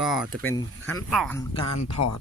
ก็จะเป็นขั้นตอนการถอด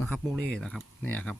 นะครับมูเล่นะครับเนี่ยครับ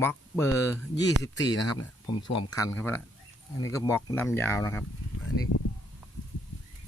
บล็อกเบอร์ยี่สิบสี่นะครับเนี่ยผมสวมคันครับแล้วอันนี้ก็บล็อกด้ายาวนะครับ อันนี้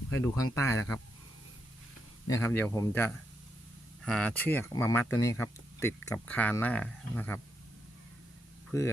ให้ดูข้างใต้นะครับ เนี่ยครับ เดี๋ยวผมจะหาเชือกมามัดตัวนี้ครับ ติดกับคานหน้านะครับ เพื่อ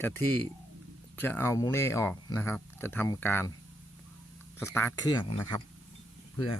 จะที่จะเอามูเล่ออกนะครับ จะทำการสตาร์ทเครื่องนะครับ เพื่อ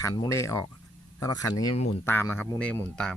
ขันมูเล่ออก ถ้าเราขันอย่างนี้มันหมุนตามนะครับมูเล่หมุนตาม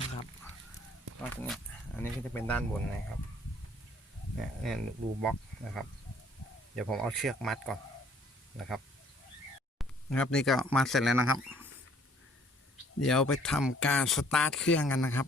นะครับก็ตรงนี้อันนี้ก็จะเป็นด้านบนนะครับเนี่ยเนี่ยรูบล็อกนะครับ เดี๋ยวผมเอาเชือกมัดก่อนนะครับ นะครับนี่ก็มัดเสร็จแล้วนะครับ เดี๋ยวไปทำการสตาร์ทเครื่องกันนะครับ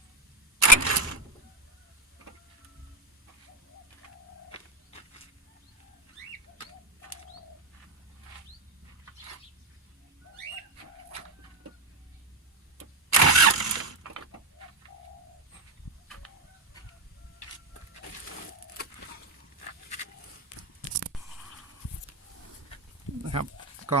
นะครับ ก็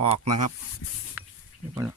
ออกนะครับ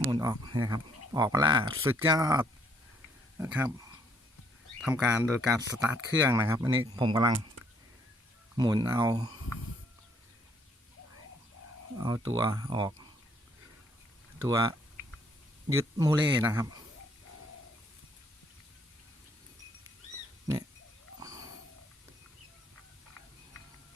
หมุนออกนี่ครับ ออกมาแล้วสุดยอดนะครับทำการโดยการสตาร์ทเครื่องนะครับ อันนี้ผมกำลังหมุนเอา เอาตัวออก ตัวยึดมูเล่นะครับ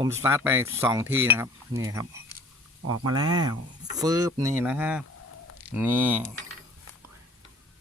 ผมสตาร์ทไปสองทีนะครับ นี่ครับ ออกมาแล้วฟืบนี่นะครับนี่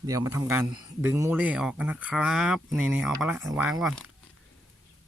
เดี๋ยวมาทำการดึงมูเล่ออกกันนะครับ นี่นี่ออกมาละวางก่อน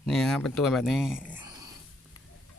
นี่ครับ เป็นตัวแบบนี้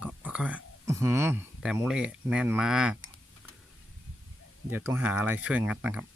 ก็ก็อื้อหือแต่มูเล่แน่นมาก เดี๋ยวต้องหาอะไรช่วยงัดนะครับ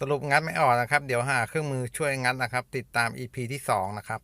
สรุปงัดไม่ออกนะครับ เดี๋ยวหาเครื่องมือช่วยงัดนะครับ ติดตาม EP ที่สองนะครับ